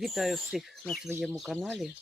Вітаю всіх на своєму каналі.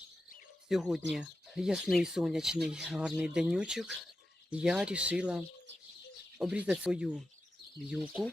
Сьогодні ясний сонячний гарний денючок. Я вирішила обрізати свою юку.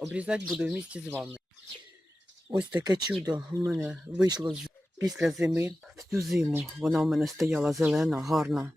Обрізати буду в місті з вами. Ось таке чудо в мене вийшло після зими. Всю зиму вона в мене стояла зелена, гарна,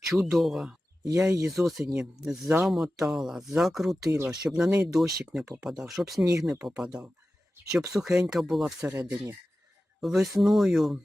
чудова. Я її з осені замотала, закрутила, щоб на неї дощик не попадав, щоб сніг не попадав щоб сухенька була всередині. Весною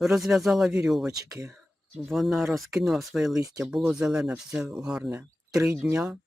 розв'язала вірьовочки. Вона розкинула своє листя, було зелене, все гарне. Три дня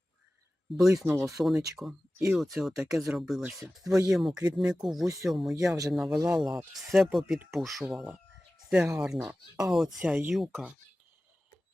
блиснуло сонечко, і оце отаке зробилося. В своєму квітнику в усьому я вже навела лад, все попідпушувала, все гарно. А оця юка,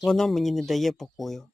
вона мені не дає покою.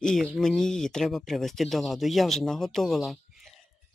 І мені її треба привести до ладу. Я вже наготовила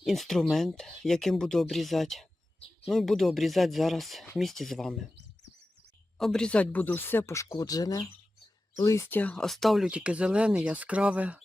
інструмент, яким буду обрізати. Ну і буду обрізати зараз в місті з вами. Обрізати буду все пошкоджене листя, оставлю тільки зелене, яскраве,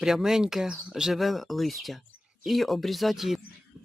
пряменьке, живе листя. І обрізати її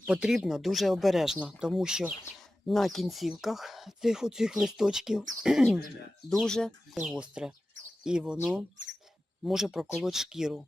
потрібно дуже обережно, тому що на кінцівках цих оцих листочків дуже гостре. І воно може проколоти шкіру.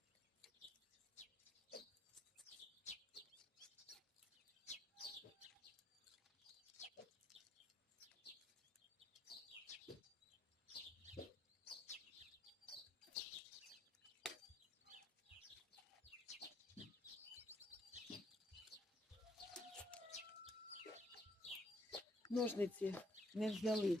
Ножниці не взяли.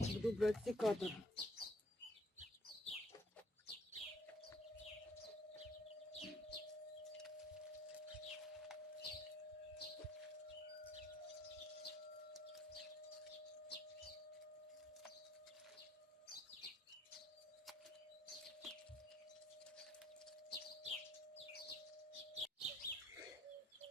Буду брати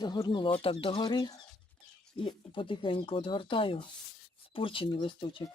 Загорнула отак догори і потихеньку відгортаю спорчений листочок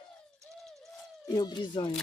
і обрізаю.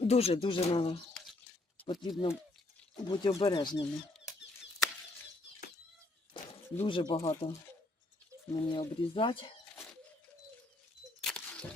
Дуже-дуже надо. Потрібно бути обережними. Дуже багато мені обрізати.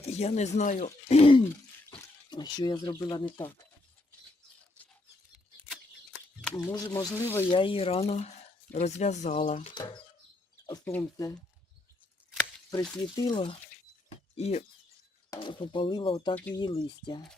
Я не знаю, що я зробила не так. Може, можливо, я її рано розв'язала. Сонце присвітило і попалило отак її листя.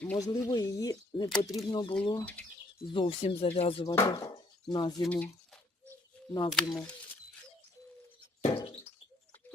Можливо, її не потрібно було зовсім зав'язувати на зиму. На зиму.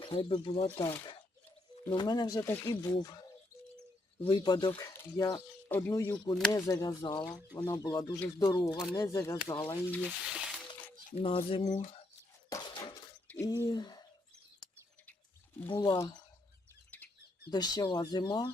Хай би було так. Ну, в мене вже такий був випадок. Я одну юку не зав'язала. Вона була дуже здорова, не зав'язала її на зиму. І була дощова зима,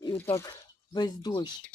і отак весь дощ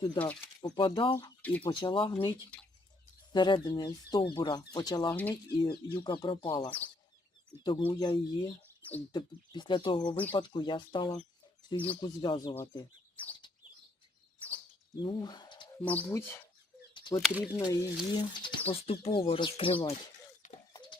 туди попадав і почала гнить всередини стовбура, почала гнить і юка пропала. Тому я її після того випадку я стала цю юку зв'язувати. Ну, мабуть, потрібно її поступово розкривати,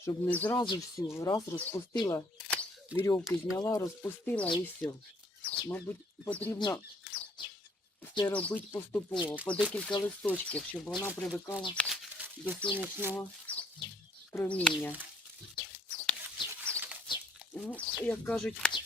щоб не зразу всю, раз розпустила, вірьовки зняла, розпустила і все. Мабуть, потрібно все робити поступово, по декілька листочків, щоб вона привикала до сонячного проміння. Ну, як кажуть,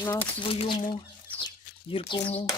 на своєму гіркому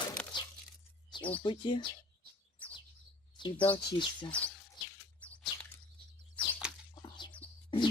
опиті і вчишся.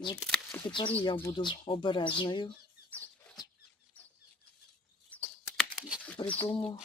От тепер я буду обережною. При тому,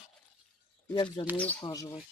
як за нею вхажувати.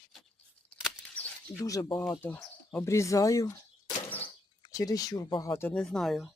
Дуже багато обрізаю, чересчур багато, не знаю,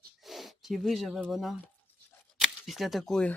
чи виживе вона після такої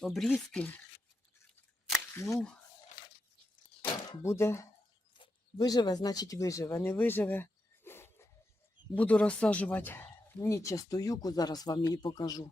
обрізки. Ну, буде виживе, значить виживе. Не виживе. Буду розсаджувати нічасту юку, зараз вам її покажу.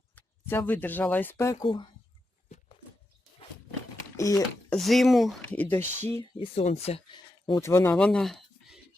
Ця видержала і спеку, і зиму, і дощі, і сонце. От вона, вона.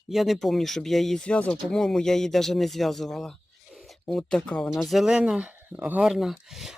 Я не пам'ятаю, щоб я її зв'язувала. По-моєму, я її навіть не зв'язувала. От така вона зелена, гарна.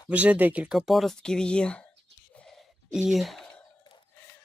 Вже декілька паростків є. І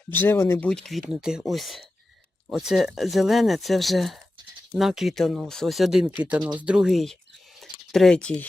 вже вони будуть квітнути. Ось. Оце зелене, це вже на квітонос. Ось один квітонос, другий, третій,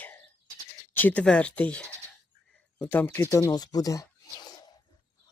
четвертий. Отам квітонос буде.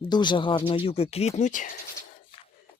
Дуже гарно юки квітнуть.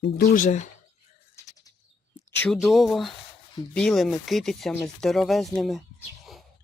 Дуже чудово, білими китицями, здоровезними,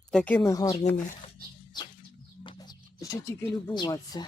такими гарними, що тільки любуватися.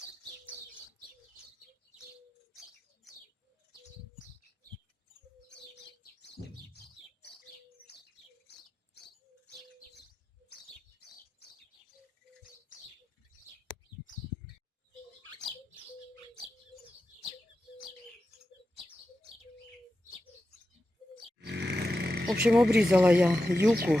В общем, обрізала я юку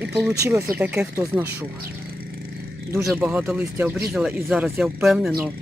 і вийшло таке, хто знашу. Дуже багато листя обрізала і зараз я впевнено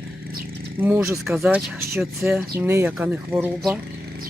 можу сказати, що це ніяка не хвороба,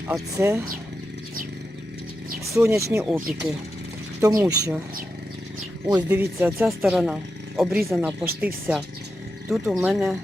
а це сонячні опіки. Тому що, ось дивіться, ця сторона обрізана почти вся. Тут у мене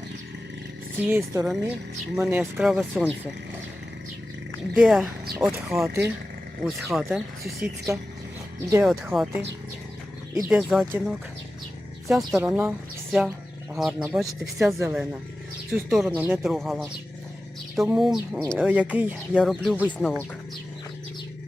з цієї сторони у мене яскраве сонце. Де від хати, ось хата сусідська, де від хати, іде затінок. Ця сторона вся гарна, бачите, вся зелена. Цю сторону не трогала. Тому який я роблю висновок.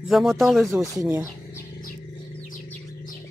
Замотали з осені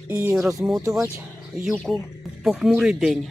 і розмотувати юку в похмурий день.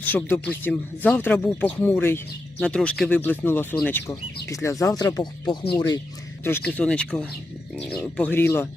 Щоб, допустимо, завтра був похмурий, на трошки виблиснуло сонечко. Післязавтра похмурий, трошки сонечко погріло,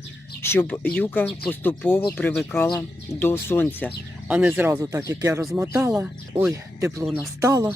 щоб юка поступово привикала до сонця, а не зразу так, як я розмотала. Ой, тепло настало.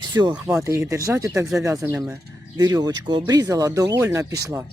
Все, хватить їх держати отак зав'язаними. Вірьовочку обрізала, довольна пішла.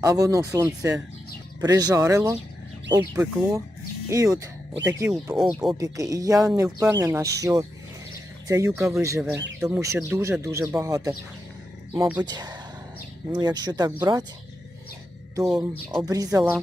А воно сонце прижарило, обпекло. І от оп- опіки. І я не впевнена, що ця юка виживе, тому що дуже-дуже багато. Мабуть, ну якщо так брати, то обрізала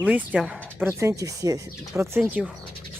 листя процентів, процентів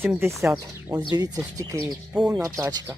70. Ось дивіться, стільки її, повна тачка.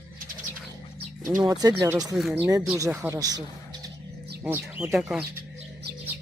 Ну, а це для рослини не дуже хорошо. От, отака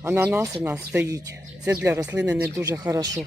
ананас у нас стоїть. Це для рослини не дуже хорошо.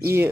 І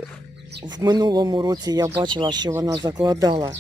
в минулому році я бачила, що вона закладала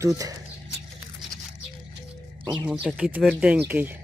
тут ого, такий тверденький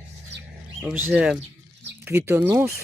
вже квітонос.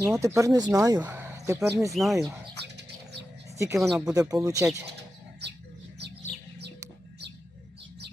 Ну, а тепер не знаю. Тепер не знаю. Скільки вона буде получати.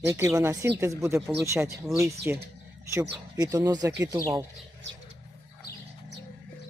Який вона синтез буде получати в листі, щоб квітонос заквітував.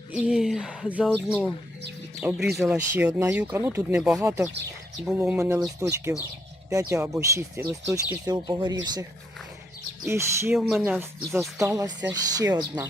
І заодно обрізала ще одна юка. Ну тут небагато. Було у мене листочків 5 або 6 листочків всього погорівших. І ще в мене зосталася ще одна.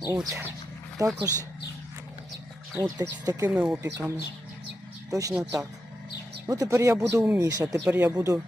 От. Також от з такими опіками. Точно так. Ну тепер я буду умніша, тепер я буду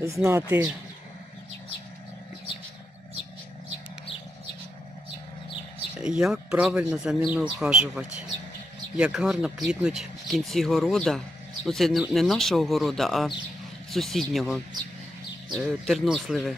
знати. Як правильно за ними ухажувати. Як гарно квітнуть в кінці города. Ну це не нашого города, а сусіднього. Е, терносливе.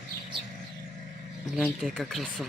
Гляньте, яка краса.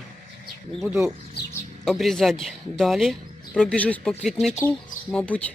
Буду обрізати далі. Пробіжусь по квітнику, мабуть,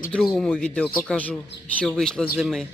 в другому відео покажу, що вийшло з зими.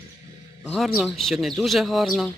Гарно, що не дуже гарно,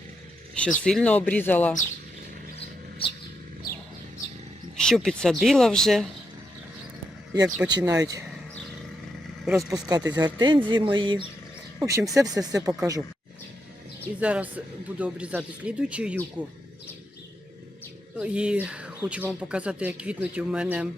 що сильно обрізала, що підсадила вже, як починають розпускатись гортензії мої. В общем, все-все-все покажу. І зараз буду обрізати слідуючу юку. І хочу вам показати, як квітнуть у мене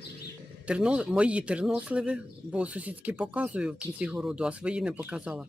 терно... мої терносливи, бо сусідські показую в кінці городу, а свої не показала.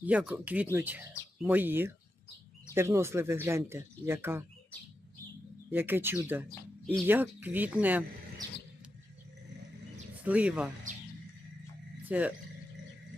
Як квітнуть мої терносливи, гляньте, яка, яке чудо. І як квітне слива. Це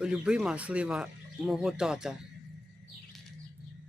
любима слива мого тата.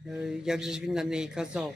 Е, Як же ж він на неї казав?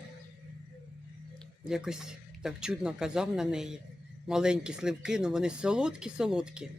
Якось так чудно казав на неї. Маленькі сливки, ну вони солодкі-солодкі.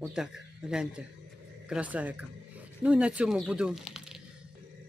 Отак, гляньте, краса яка. Ну і на цьому буду,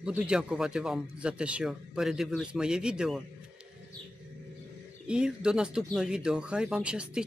буду дякувати вам за те, що передивились моє відео. І до наступного відео. Хай вам щастить!